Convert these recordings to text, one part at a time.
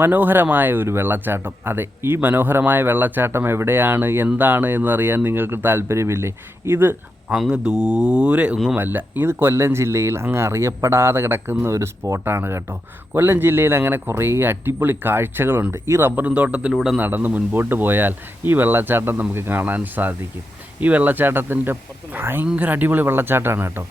മനോഹരമായ ഒരു വെള്ളച്ചാട്ടം. അതെ ഈ മനോഹരമായ വെള്ളച്ചാട്ടം എവിടെയാണ് എന്താണ് എന്നറിയാൻ നിങ്ങൾക്ക് താല്പര്യമില്ലേ? ഇത് അങ്ങ് ദൂരെ ഒന്നുമല്ല ഇത് കൊല്ലം ജില്ലയിൽ അങ്ങ് അറിയപ്പെടാതെ കിടക്കുന്ന ഒരു സ്പോട്ടാണ് കേട്ടോ. കൊല്ലം ജില്ലയിൽ അങ്ങനെ കുറേ അടിപൊളി കാഴ്ചകളുണ്ട്. ഈ റബ്ബറും തോട്ടത്തിലൂടെ നടന്ന് മുൻപോട്ട് പോയാൽ ഈ വെള്ളച്ചാട്ടം നമുക്ക് കാണാൻ സാധിക്കും. ഈ വെള്ളച്ചാട്ടത്തിന്റെ ഭയങ്കര അടിപൊളി വെള്ളച്ചാട്ടമാണ് കേട്ടോ.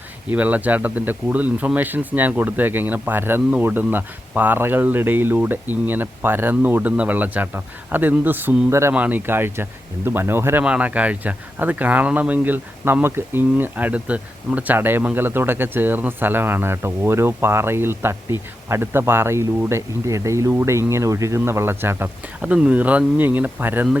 ഈ വെള്ളച്ചാട്ടത്തിന്റെ കൂടുതൽ ഇൻഫർമേഷൻസ് ഞാൻ കൊടുത്തേക്കാം. ഇങ്ങനെ പരന്നോടുന്ന പാറകളുടെ ഇടയിലൂടെ ഇങ്ങനെ പരന്നോടുന്ന വെള്ളച്ചാട്ടം. അതെന്ത് സുന്ദരമാണ് ഈ കാഴ്ച. എന്ത് മനോഹരമാണ് ആ കാഴ്ച. അത് കാണണമെങ്കിൽ നമുക്ക് ഇങ്ങ് അടുത്ത് നമ്മുടെ ചടയമംഗലത്തോടൊക്കെ ചേർന്ന സ്ഥലമാണ് കേട്ടോ. ഓരോ പാറയിൽ തട്ടി അടുത്ത പാറയിലൂടെ ഇതിന്റെ ഇടയിലൂടെ ഇങ്ങനെ ഒഴുകുന്ന വെള്ളച്ചാട്ടം. അത് നിറഞ്ഞ് ഇങ്ങനെ പരന്ന്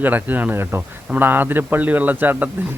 കിടക്കുകയാണ് കേട്ടോ. നമ്മുടെ ആതിരപ്പള്ളി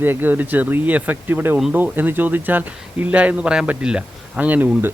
വെള്ളച്ചാട്ടത്തിന്റെയൊക്കെ ഒരു ചെറിയ എഫക്റ്റ് ഇവിടെ ഉണ്ടോ എന്ന് ചോദിച്ചാൽ ഇല്ല എന്ന് പറയാൻ പറ്റില്ല. അങ്ങനെ ഉണ്ട്.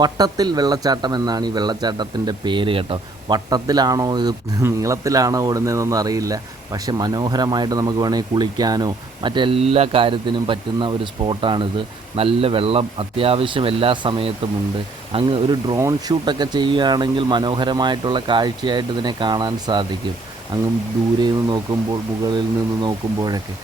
വട്ടത്തിൽ വെള്ളച്ചാട്ടം എന്നാണ് ഈ വെള്ളച്ചാട്ടത്തിന്റെ പേര് കേട്ടോ. വട്ടത്തിലാണോ ഇത് നീളത്തിലാണോ ഓടുന്നതെന്നൊന്നും അറിയില്ല. പക്ഷെ മനോഹരമായിട്ട് നമുക്ക് വേണമെങ്കിൽ കുളിക്കാനോ മറ്റെല്ലാ കാര്യത്തിനും പറ്റുന്ന ഒരു സ്പോട്ടാണിത്. നല്ല വെള്ളം അത്യാവശ്യം എല്ലാ സമയത്തുമുണ്ട് അങ്ങ് ഒരു ഡ്രോൺ ഷൂട്ടൊക്കെ ചെയ്യുകയാണെങ്കിൽ മനോഹരമായിട്ടുള്ള കാഴ്ചയായിട്ട് ഇതിനെ കാണാൻ സാധിക്കും. അങ്ങ് ദൂരെ നിന്ന് നോക്കുമ്പോൾ മുകളിൽ നിന്ന് നോക്കുമ്പോഴൊക്കെ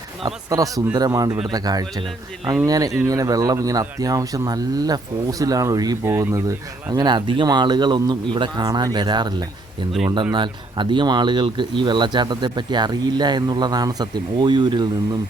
അത്ര സുന്ദരമാണ് ഇവിടുത്തെ കാഴ്ചകൾ. അങ്ങനെ ഇങ്ങനെ വെള്ളം ഇങ്ങനെ അത്യാവശ്യം നല്ല ഫോസിലാണ് ഒഴുകി പോകുന്നത്. അങ്ങനെ അധികം ആളുകളൊന്നും ഇവിടെ കാണാൻ വരാറില്ല. എന്തുകൊണ്ടെന്നാൽ അധികം ആളുകൾക്ക് ഈ വെള്ളച്ചാട്ടത്തെപ്പറ്റി അറിയില്ല എന്നുള്ളതാണ് സത്യം. ഓയൂരിൽ നിന്നും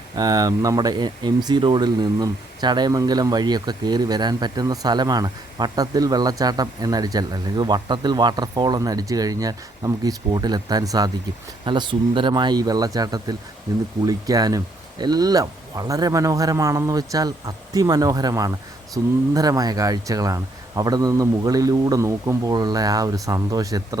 നമ്മുടെ എ- സി റോഡിൽ നിന്നും ചടയമംഗലം വഴിയൊക്കെ കയറി വരാൻ പറ്റുന്ന സ്ഥലമാണ്. വട്ടത്തിൽ വെള്ളച്ചാട്ടം എന്നടിച്ചാൽ അല്ലെങ്കിൽ വട്ടത്തിൽ വാട്ടർഫോൾ എന്നടിച്ചു കഴിഞ്ഞാൽ നമുക്ക് ഈ സ്പോട്ടിൽ എത്താൻ സാധിക്കും. നല്ല സുന്ദരമായ ഈ വെള്ളച്ചാട്ടത്തിൽ നിന്ന് കുളിക്കാനും എല്ലാം വളരെ മനോഹരമാണെന്ന് വെച്ചാൽ അതിമനോഹരമാണ്. സുന്ദരമായ കാഴ്ചകളാണ്. അവിടെ നിന്ന് മുകളിലൂടെ നോക്കുമ്പോഴുള്ള ആ ഒരു സന്തോഷം എത്ര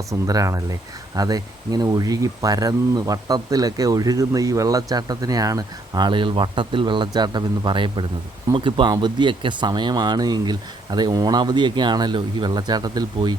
സുന്ദരമാണല്ലേ അതെ ഇങ്ങനെ ഒഴുകി പരന്ന് വട്ടത്തിലൊക്കെ ഒഴുകുന്ന ഈ വെള്ളച്ചാട്ടത്തിനെയാണ് ആളുകൾ വട്ടത്തിൽ വെള്ളച്ചാട്ടം എന്ന് പറയപ്പെടുന്നത്. നമുക്കിപ്പോൾ അവധിയൊക്കെ സമയമാണ് എങ്കിൽ അതെ ഓണാവധിയൊക്കെ ആണല്ലോ ഈ വെള്ളച്ചാട്ടത്തിൽ പോയി.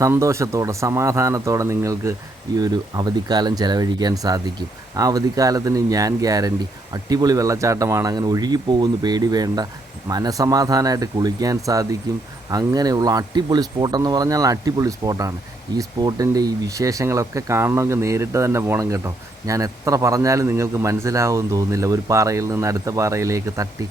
സന്തോഷത്തോടെ സമാധാനത്തോടെ നിങ്ങൾക്ക് ഈ ഒരു അവധിക്കാലം ചെലവഴിക്കാൻ സാധിക്കും. ആ അവധിക്കാലത്തിന് ഞാൻ ഗ്യാരണ്ടി. അടിപൊളി വെള്ളച്ചാട്ടമാണ്. അങ്ങനെ ഒഴുകിപ്പോകുന്ന. പേടി വേണ്ട. മനസമാധാനമായിട്ട് കുളിക്കാൻ സാധിക്കും. അങ്ങനെയുള്ള അടിപൊളി സ്പോട്ടെന്ന് പറഞ്ഞാൽ അടിപൊളി സ്പോട്ടാണ് ഈ സ്പോട്ടിന്റെ ഈ വിശേഷങ്ങളൊക്കെ കാണണമെങ്കിൽ നേരിട്ട് തന്നെ പോകണം കേട്ടോ. ഞാൻ എത്ര പറഞ്ഞാലും നിങ്ങൾക്ക് മനസ്സിലാവും തോന്നുന്നില്ല. ഒരു പാറയിൽ നിന്ന് അടുത്ത പാറയിലേക്ക് തട്ടി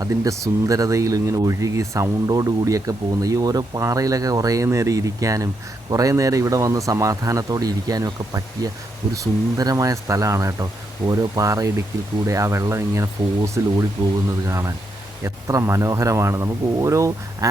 അതിന്റെ സുന്ദരതയിൽ ഇങ്ങനെ ഒഴുകി സൗണ്ടോട് കൂടിയൊക്കെ പോകുന്നു ഈ ഓരോ പാറയിലൊക്കെ കുറേ നേരം ഇരിക്കാനും കുറേ നേരം ഇവിടെ വന്ന് സമാധാനത്തോടെ ഇരിക്കാനും ഒക്കെ പറ്റിയ ഒരു സുന്ദരമായ സ്ഥലമാണ് കേട്ടോ ഓരോ പാറയിടുക്കിൽ കൂടെ ആ വെള്ളം ഇങ്ങനെ ഫോഴ്സിൽ ഓടിപ്പോകുന്നത് കാണാൻ. എത്ര മനോഹരമാണ്. നമുക്ക് ഓരോ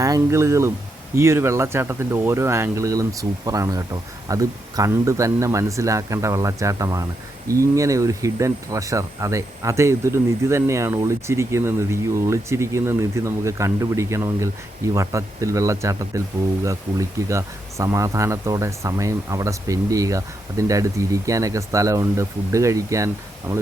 ആംഗിളുകളും ഈ ഒരു വെള്ളച്ചാട്ടത്തിന്റെ ഓരോ ആംഗിളുകളും സൂപ്പറാണ് കേട്ടോ. അത് കണ്ട് തന്നെ മനസ്സിലാക്കേണ്ട വെള്ളച്ചാട്ടമാണ്. ഇങ്ങനെ ഒരു ഹിഡൻ ട്രഷർ അതെ അതെ ഇതൊരു നിധി തന്നെയാണ് ഒളിച്ചിരിക്കുന്ന നിധി. ഈ ഒളിച്ചിരിക്കുന്ന നിധി നമുക്ക് കണ്ടുപിടിക്കണമെങ്കിൽ ഈ വട്ടത്തിൽ വെള്ളച്ചാട്ടത്തിൽ പോവുക കുളിക്കുക സമാധാനത്തോടെ സമയം അവിടെ സ്പെൻഡ് ചെയ്യുക. അതിന്റെ അടുത്ത് ഇരിക്കാനൊക്കെ സ്ഥലമുണ്ട് ഫുഡ് കഴിക്കാൻ നമ്മൾ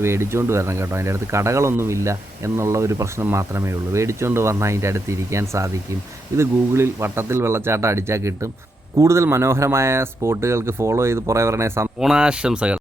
മേടിച്ചുകൊണ്ട് വരണം കേട്ടോ. അതിന്റെ അടുത്ത് കടകളൊന്നുമില്ല എന്നുള്ള ഒരു പ്രശ്നം മാത്രമേ ഉള്ളൂ. മേടിച്ചുകൊണ്ട് വന്നാൽ അതിന്റെ അടുത്ത് ഇരിക്കാൻ സാധിക്കും. ഇത് ഗൂഗിളിൽ വട്ടത്തിൽ വെള്ളച്ചാട്ടം അടിച്ചാൽ കിട്ടും. കൂടുതൽ മനോഹരമായ സ്പോട്ടുകൾക്ക് ഫോളോ ചെയ്ത് പുറകെ വരണേ ഓണാശംസകൾ.